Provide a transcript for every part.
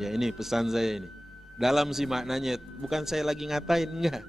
Ya ini pesan saya ini. Dalam sih maknanya, bukan saya lagi ngatain, enggak.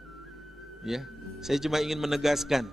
Ya, saya cuma ingin menegaskan,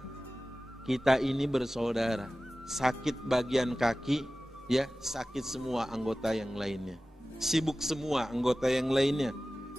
kita ini bersaudara. Sakit bagian kaki, ya sakit semua anggota yang lainnya. Sibuk semua anggota yang lainnya.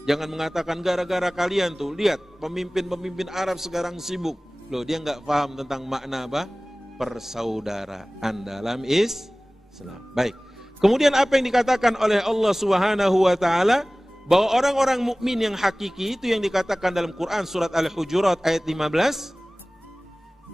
Jangan mengatakan gara-gara kalian tuh, lihat pemimpin-pemimpin Arab sekarang sibuk. Loh dia nggak paham tentang makna apa? Persaudaraan dalam Islam. Baik. Kemudian apa yang dikatakan oleh Allah Subhanahu wa taala bahwa orang-orang mukmin yang hakiki itu yang dikatakan dalam Quran surat Al-Hujurat ayat 15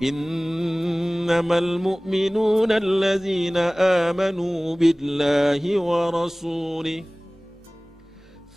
Innamal mu'minuna allazina amanu billahi wa rasulih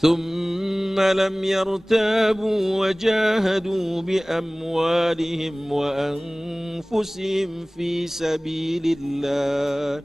ثم لم يرتابوا وجاهدوا بأموالهم وأنفسهم في سبيل الله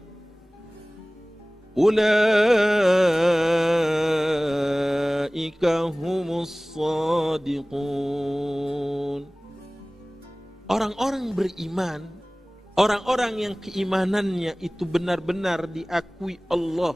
Ulaika humus sadiqun. Orang-orang beriman, orang-orang yang keimanannya itu benar-benar diakui Allah.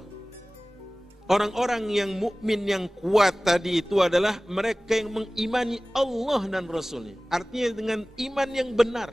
Orang-orang yang mukmin yang kuat tadi itu adalah mereka yang mengimani Allah dan Rasulnya. Artinya dengan iman yang benar.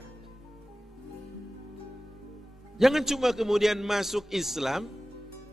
Jangan cuma kemudian masuk Islam,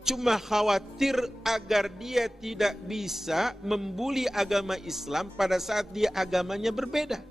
cuma khawatir agar dia tidak bisa membuli agama Islam pada saat dia agamanya berbeda.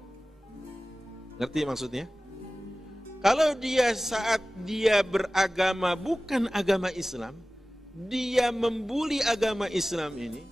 Ngerti maksudnya? Kalau dia saat dia beragama bukan agama Islam, dia membuli agama Islam ini,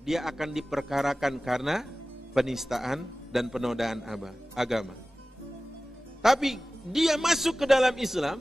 dia akan diperkarakan karena penistaan dan penodaan agama. Tapi dia masuk ke dalam Islam,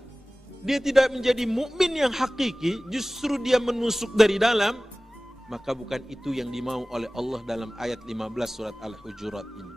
dia tidak menjadi mukmin yang hakiki, justru dia menusuk dari dalam, maka bukan itu yang dimau oleh Allah dalam ayat 15 surat Al-Hujurat ini.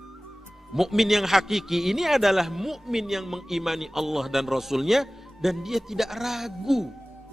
Mukmin yang hakiki ini adalah mukmin yang mengimani Allah dan Rasulnya dan dia tidak ragu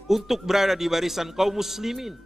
untuk berada di barisan kaum muslimin.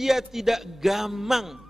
Dia tidak gamang,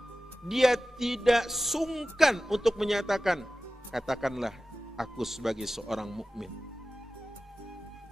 dia tidak sungkan untuk menyatakan, katakanlah aku sebagai seorang mukmin.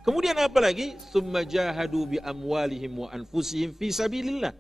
Kemudian apa lagi? Summa jahadu bi amwalihim wa anfusihim fi sabilillah.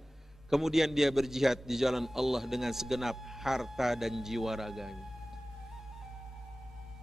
Kemudian dia berjihad di jalan Allah dengan segenap harta dan jiwa raganya.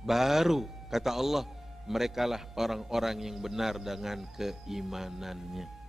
Baru kata Allah, merekalah orang-orang yang benar dengan keimanannya.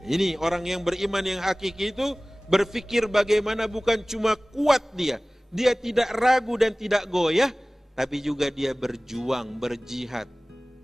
Ini orang yang beriman yang hakiki itu berpikir bagaimana bukan cuma kuat dia, dia tidak ragu dan tidak goyah, tapi juga dia berjuang, berjihad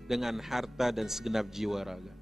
dengan harta dan segenap jiwa raga.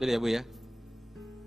Itu ya Bu ya.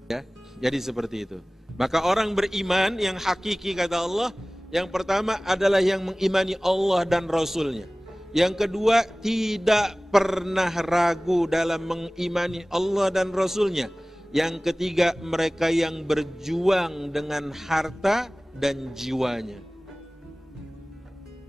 Ya, jadi seperti itu. Maka orang beriman yang hakiki kata Allah, yang pertama adalah yang mengimani Allah dan Rasulnya. Yang kedua, tidak pernah ragu dalam mengimani Allah dan Rasulnya. Yang ketiga, mereka yang berjuang dengan harta dan jiwanya.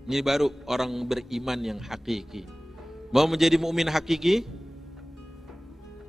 Ini baru orang beriman yang hakiki. Mau menjadi mukmin hakiki?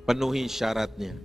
Penuhi syaratnya.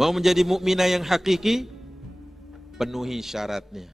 Mau menjadi mukminah yang hakiki? Penuhi syaratnya.